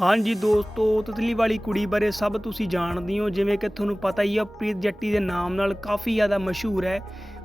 ਹਾਂਜੀ ਦੋਸਤੋ, ਤਤਲੀ ਵਾਲੀ ਕੁੜੀ ਬਾਰੇ ਸਭ ਤੁਸੀਂ ਜਾਣਦੇ ਹੋ, ਜਿਵੇਂ ਕਿ ਤੁਹਾਨੂੰ ਪਤਾ ਹੀ ਆ, ਪ੍ਰੀਤ ਜੱਟੀ ਦੇ ਨਾਮ ਨਾਲ ਕਾਫੀ ਜ਼ਿਆਦਾ ਮਸ਼ਹੂਰ ਹੈ।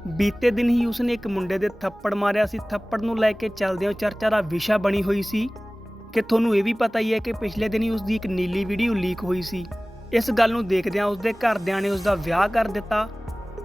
ਬੀਤੇ ਦਿਨ ਹੀ ਉਸਨੇ ਇੱਕ ਮੁੰਡੇ ਦੇ ਥੱਪੜ ਮਾਰਿਆ ਸੀ। ਥੱਪੜ ਨੂੰ ਲੈ ਕੇ ਚੱਲਦਿਆਂ ਚਰਚਾ ਦਾ ਵਿਸ਼ਾ ਬਣੀ ਹੋਈ ਸੀ ਕਿ ਤੁਹਾਨੂੰ ਇਹ ਵੀ ਪਤਾ ਹੀ ਹੈ ਕਿ ਪਿਛਲੇ ਦਿਨ ਹੀ ਉਸ ਦੀ ਇੱਕ ਨੀਲੀ ਵੀਡੀਓ ਲੀਕ ਹੋਈ ਸੀ। ਇਸ ਗੱਲ ਨੂੰ ਦੇਖਦਿਆਂ ਉਸਦੇ ਘਰਦਿਆਂ ਨੇ ਉਸ ਦਾ ਵਿਆਹ ਕਰ ਦਿੱਤਾ,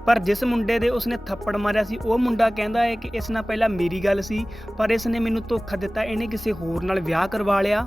ਪਰ ਜਿਸ ਮੁੰਡੇ ਦੇ ਉਸਨੇ ਥੱਪੜ ਮਾਰਿਆ ਸੀ, ਉਹ ਮੁੰਡਾ ਕਹਿੰਦਾ ਹੈ ਕਿ ਇਸ ਨਾਲ ਪਹਿਲਾਂ ਮੇਰੀ ਗੱਲ ਸੀ, ਪਰ ਇਸ ਨੇ ਮੈਨੂੰ ਧੋਖਾ ਦਿੱਤਾ, ਇਹਨੇ ਕਿਸੇ ਹੋਰ ਨਾਲ ਵਿਆਹ ਕਰਵਾ ਲਿਆ।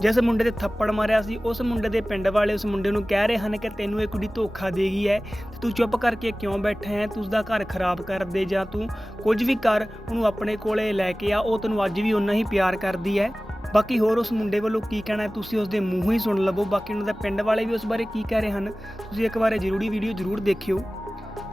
ਜਿਸ ਮੁੰਡੇ ਦੇ ਥੱਪੜ ਮਾਰਿਆ ਸੀ ਉਸ ਮੁੰਡੇ ਦੇ ਪਿੰਡ ਵਾਲੇ ਉਸ ਮੁੰਡੇ ਨੂੰ ਕਹਿ ਰਹੇ ਹਨ ਕਿ ਤੈਨੂੰ ਇਹ ਕੁੜੀ ਧੋਖਾ ਦੇਗੀ ਹੈ। ਤੇ ਤੂੰ ਚੁੱਪ ਕਰਕੇ ਕਿਉਂ ਬੈਠਾ ਹੈ? ਤੂੰ ਉਸਦਾ ਘਰ ਖਰਾਬ ਕਰ ਦੇ ਜਾਂ ਤੂੰ ਕੁਝ ਵੀ ਕਰ ਉਹਨੂੰ ਆਪਣੇ ਕੋਲੇ ਲੈ ਕੇ ਆ। ਉਹ ਤੈਨੂੰ ਅੱਜ ਵੀ ਉਨਾ ਹੀ ਪਿਆਰ ਕਰਦੀ ਹੈ। ਬਾਕੀ ਹੋਰ ਉਸ ਮੁੰਡੇ ਵੱਲੋਂ ਕੀ ਕਹਿਣਾ ਹੈ? ਤੁਸੀਂ ਉਸਦੇ ਮੂੰਹੋਂ ਹੀ ਸੁਣ ਲਵੋ। ਬਾਕੀ ਉਹਨਾਂ ਦੇ ਪਿੰਡ ਵਾਲੇ ਵੀ ਉਸ ਬਾਰੇ ਕੀ ਕਹਿ ਰਹੇ ਹਨ? ਤੁਸੀਂ ਇੱਕ ਵਾਰ ਇਹ ਜ਼ਰੂਰੀ ਵੀਡੀਓ ਜ਼ਰੂਰ ਦੇਖਿਓ।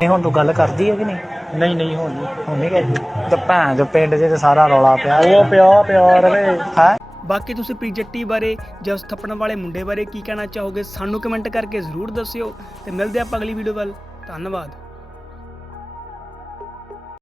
ਇਹ ਹੁਣ ਤੂੰ ਗੱਲ ਕਰਦੀ ਹੈ ਕਿ ਨਹੀਂ? ਨਹੀਂ ਨਹੀਂ ਹੋਣੀ ਹੁਣ ਨਹੀਂ ਕਰਦੀ ਤੇ ਭੈਣ ਜੋ ਪਿੰਡ 'ਚ ਤੇ ਸਾਰਾ ਰੌਲਾ ਪਿਆ। ਉਹ ਪਿਆ ਪਿਆ ਰਵੇ ਹੈ? ਬਾਕੀ ਤੁਸੀਂ ਪ੍ਰੀਜੱਟੀ ਬਾਰੇ ਜਾਂ ਉਸ ਥੱਪਣ ਵਾਲੇ ਮੁੰਡੇ ਬਾਰੇ ਕੀ ਕਹਿਣਾ ਚਾਹੋਗੇ ਸਾਨੂੰ ਕਮੈਂਟ ਕਰਕੇ ਜ਼ਰੂਰ ਦੱਸਿਓ ਤੇ ਮਿਲਦੇ ਆਪਾਂ ਅਗਲੀ ਵੀਡੀਓ ਵੱਲ। ਧੰਨਵਾਦ।